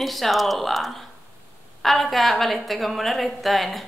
Sydneyssä ollaan. Älkää välittäkö mun erittäin,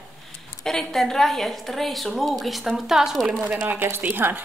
erittäin rähjäisestä reissuluukista, mutta taas oli muuten oikeasti ihan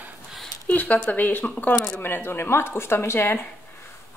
5 5 30 tunnin matkustamiseen.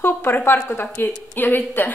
Huppari, parkkutakki ja sitten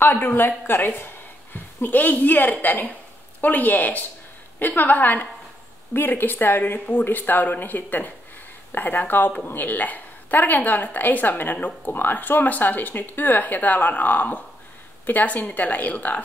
adulekkarit. Niin ei hiertänyt. Oli jees. Nyt mä vähän virkistäydyn ja puhdistaudun, niin sitten lähdetään kaupungille. Tärkeintä on, että ei saa mennä nukkumaan. Suomessa on siis nyt yö ja täällä on aamu. Pitää sinnitellä iltaan.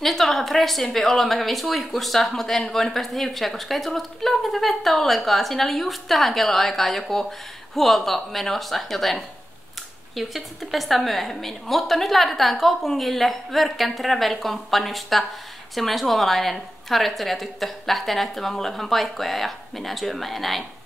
Nyt on vähän pressimpi olo. Mä kävin suihkussa, mutta en voinut päästä hiuksia, koska ei tullut lämmintä vettä ollenkaan. Siinä oli just tähän kelloaikaan joku huolto menossa, joten hiukset sitten pestään myöhemmin. Mutta nyt lähdetään kaupungille Work and Travel Companysta. Semmoinen suomalainen harjoittelijatyttö lähtee näyttämään mulle vähän paikkoja ja mennään syömään ja näin.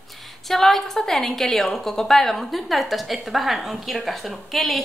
Siellä on aika sateinen keli ollut koko päivä, mutta nyt näyttäisi, että vähän on kirkastunut keli.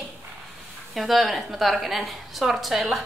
Ja mä toivon, että mä tarkenen sortseilla.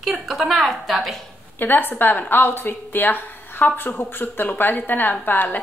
Kirkkalta näyttääpi. Ja tässä päivän outfittia. Hapsuhupsuttelu pääsi tänään päälle.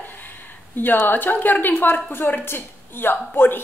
Ja Junkyardin farkkusortsit ja body.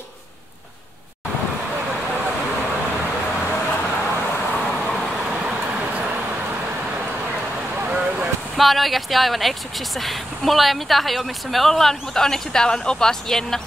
Mä oon oikeasti aivan eksyksissä. Mulla ei ole mitään hajoa missä me ollaan, mutta onneksi täällä on opas Jenna.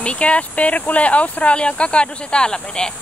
Mikäs perkule Australian kakadu se täällä menee?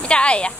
Mitä äijä?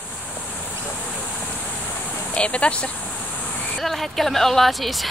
Eipä tässä. Tällä hetkellä me ollaan siis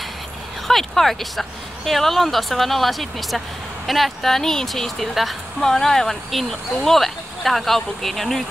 Hyde Parkissa. Ei olla Lontoossa, vaan ollaan Sydneyssä. Ja näyttää niin siistiltä. Mä oon aivan in love tähän kaupunkiin jo nyt.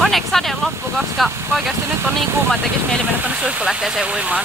Onneksi sade loppu, koska oikeasti nyt on niin kuuma, että tekis mieli mennä tonne suihkulähteeseen uimaan.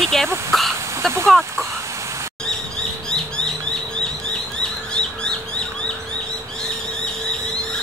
Hikeä pukkaa, mutta pukaatko?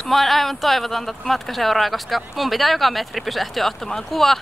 Mä oon aivan toivotonta matkaseuraa, koska mun pitää joka metri pysähtyä ottamaan kuva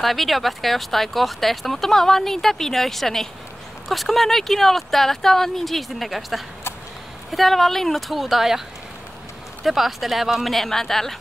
tai videopätkä jostain kohteesta, mutta mä oon vaan niin täpinöissäni, koska mä en oo ikinä ollut täällä. Täällä on niin siistin näköistä. Ja täällä vaan linnut huutaa ja tepastelee vaan menemään täällä.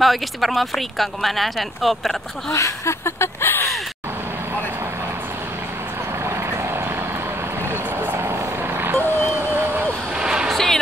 Mä oikeesti varmaan friikkaan, kun mä näen sen oopperatalon.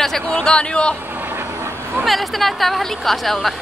Siinä se kuulkaa jo. Mun mielestä näyttää vähän likaselta.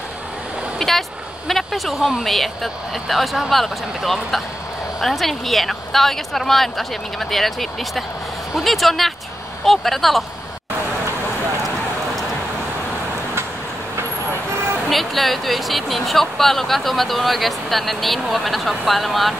Pitäis mennä pesuhommiin, että, että olisi vähän valkoisempi tuo, mutta onhan se nyt hieno. Tää on oikeasti varmaan ainut asia, minkä mä tiedän Sydneystä. Mut nyt se on nähty. Oopperatalo. Nyt löytyi Sydneyn shoppailukatu. Mä tuun oikeasti tänne niin huomenna shoppailemaan.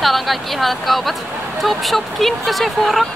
Täällä on kaikki ihanat kaupat. Topshopkin ja Sephora.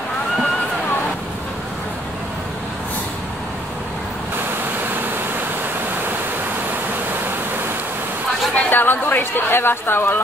Täällä on turistit evästauolla.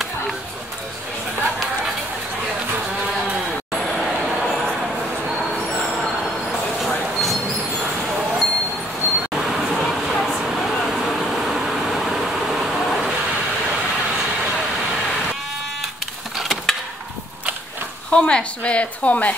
Home, sveet, home.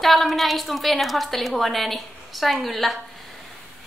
Täällä minä istun pienen hostelihuoneeni sängyllä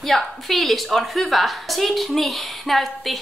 ja fiilis on hyvä. Sydney näytti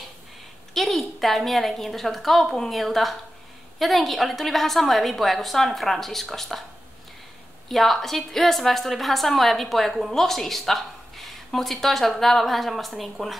erittäin mielenkiintoiselta kaupungilta. Jotenkin oli, tuli vähän samoja vipoja kuin San Franciscosta. Ja sitten yhdessä vaiheessa tuli vähän samoja vipoja kuin Losista. Mutta sitten toisaalta täällä on vähän semmoista niin kuin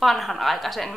vanhanaikaisen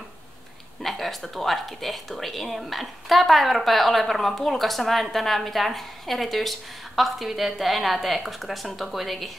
näköistä tuo arkkitehtuuri enemmän. Tää päivä rupeaa olemaan varmaan pulkassa. Mä en tänään mitään erityisaktiviteetteja enää tee, koska tässä nyt on kuitenkin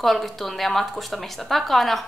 30 tuntia matkustamista takana.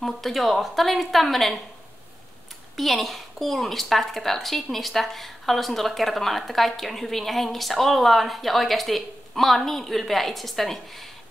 Mutta joo, tää oli nyt tämmönen pieni kulmispätkä täältä Sydneystä. Halusin tulla kertomaan, että kaikki on hyvin ja hengissä ollaan. Ja oikeasti mä oon niin ylpeä itsestäni,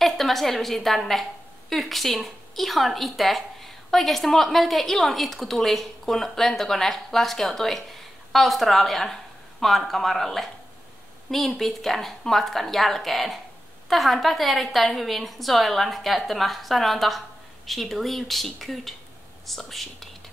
että mä selvisin tänne yksin, ihan itse. Oikeasti mulla melkein ilon itku tuli, kun lentokone laskeutui Australian maankamaralle niin pitkän matkan jälkeen. Tähän pätee erittäin hyvin Zoellan käyttämä sanonta She believed she could, so she did.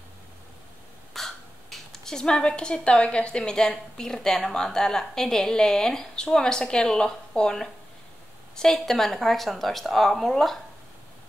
Siis mä en voi käsittää oikeasti, miten pirteänä mä oon täällä edelleen. Suomessa kello on 7.18 aamulla.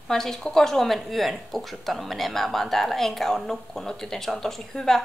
Mä oon siis koko Suomen yön puksuttanut menemään vaan täällä, enkä on nukkunut, joten se on tosi hyvä.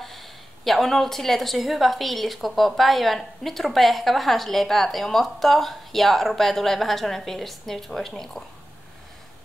Ja on ollut silleen tosi hyvä fiilis koko päivän. Nyt rupeaa ehkä vähän silleen päätä jo mottaa. Ja rupeaa tulee vähän sellainen fiilis, että nyt voisi niinku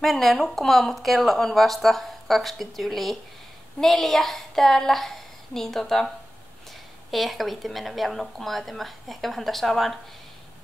mennä nukkumaan, mutta kello on vasta 20 yli neljä täällä. Niin tota, ei ehkä viitti mennä vielä nukkumaan, joten mä ehkä vähän tässä alan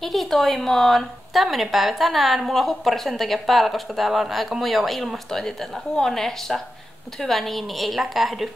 editoimaan. Tämmönen päivä tänään. Mulla on huppari sen takia päällä, koska täällä on aika mujova ilmastointi tällä huoneessa. Mut hyvä niin, niin ei läkähdy.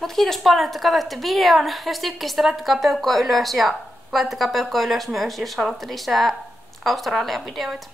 Mut kiitos paljon, että katsoitte videon. Jos tykkäsitte, laittakaa peukkoa ylös ja laittakaa peukkoa ylös myös, jos haluatte lisää Australian videoita.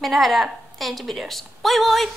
Me nähdään ensi videossa. Moi moi!